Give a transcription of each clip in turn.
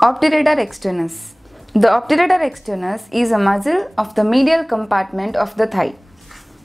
Obturator externus. The obturator externus is a muscle of the medial compartment of the thigh.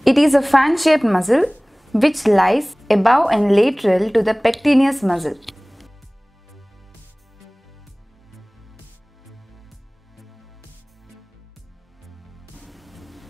It is a fan-shaped muscle which lies above and lateral to the pectineus muscle.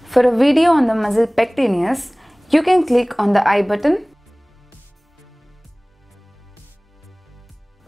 For a video on the muscle pectineus, you can click on the I button.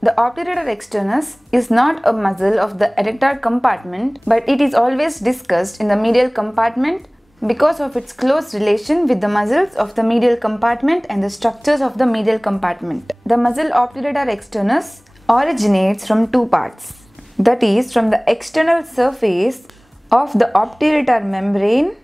The obturator externus is not a muscle of the erector compartment but it is always discussed in the medial compartment because of its close relation with the muscles of the medial compartment and the structures of the medial compartment. The muscle obturator externus originates from two parts that is from the external surface of the obturator membrane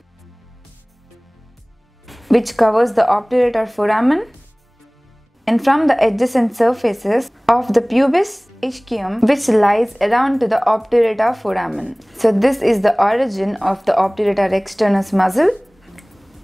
which covers the obturator foramen and from the adjacent surfaces of the pubis ischium which lies around to the obturator foramen. So this is the origin of the obturator externus muscle.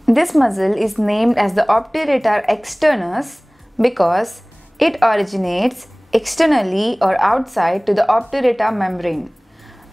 This muscle is named as the obturator externus because it originates externally or outside to the obturator membrane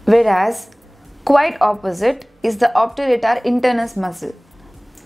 whereas quite opposite is the obturator internus muscle.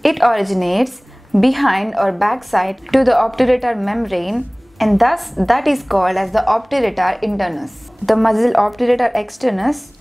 It originates behind or backside to the obturator membrane and thus that is called as the obturator internus. The muscle obturator externus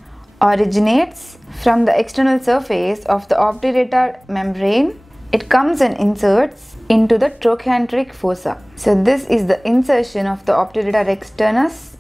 originates from the external surface of the obturator membrane. It comes and inserts into the trochanteric fossa. So this is the insertion of the obturator externus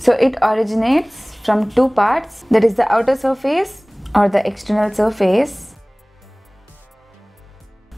So it originates from two parts that is the outer surface or the external surface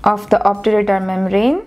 of the obturator membrane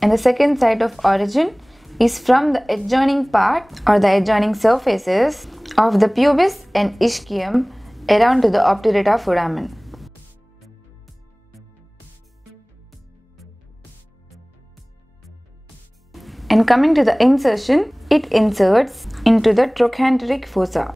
and the second site of origin is from the adjoining part or the adjoining surfaces of the pubis and ischium around to the obturator foramen. And coming to the insertion, it inserts into the trochanteric fossa.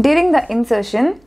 During the insertion,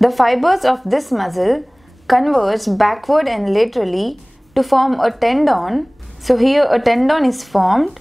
the fibers of this muscle converge backward and laterally to form a tendon. So here a tendon is formed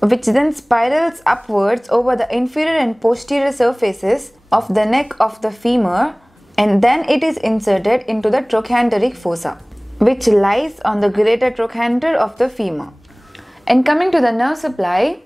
which then spirals upwards over the inferior and posterior surfaces of the neck of the femur and then it is inserted into the trochanteric fossa which lies on the greater trochanter of the femur. And coming to the nerve supply,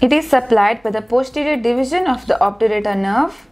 it is supplied by the posterior division of the obturator nerve.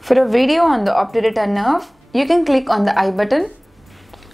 For a video on the obturator nerve, you can click on the I button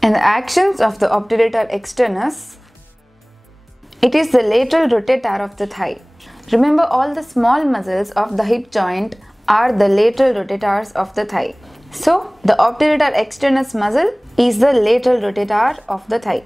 and the actions of the obturator externus. It is the lateral rotator of the thigh. Remember all the small muscles of the hip joint are the lateral rotators of the thigh. So, the obturator externus muscle is the lateral rotator of the thigh.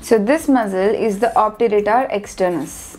So, this muscle is the obturator externus.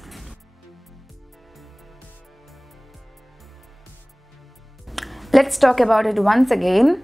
Let's talk about it once again.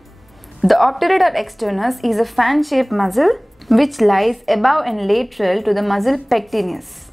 The obturator externus is a fan-shaped muscle which lies above and lateral to the muscle pectineus.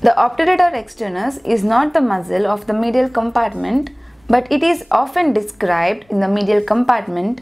The obturator externus is not the muscle of the medial compartment but it is often described in the medial compartment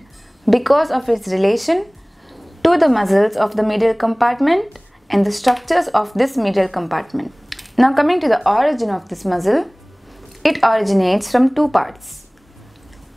because of its relation to the muscles of the medial compartment and the structures of this medial compartment. Now coming to the origin of this muscle, it originates from two parts.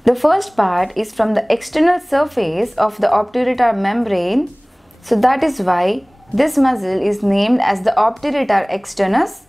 The first part is from the external surface of the obturator membrane so that is why this muscle is named as the obturator externus,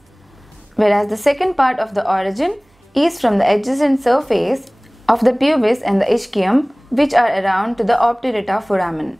whereas the second part of the origin is from the adjacent surface of the pubis and the ischium which are around to the obturator foramen.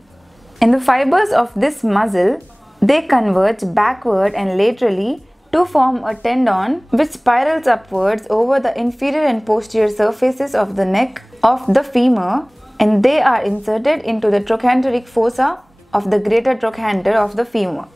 In the fibers of this muscle, they converge backward and laterally to form a tendon which spirals upwards over the inferior and posterior surfaces of the neck of the femur and they are inserted into the trochanteric fossa of the greater trochanter of the femur.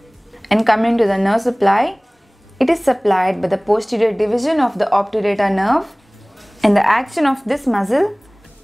And coming to the nerve supply, it is supplied by the posterior division of the obturator nerve and the action of this muscle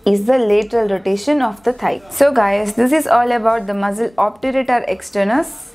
is the lateral rotation of the thigh. So guys, this is all about the muscle obturator externus.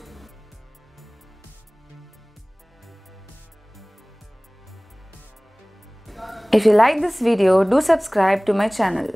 If you like this video, do subscribe to my channel.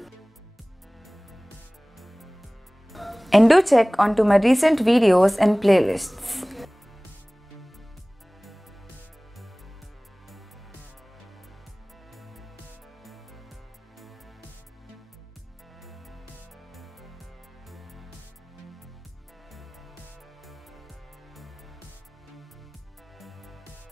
And do check onto my recent videos and playlists.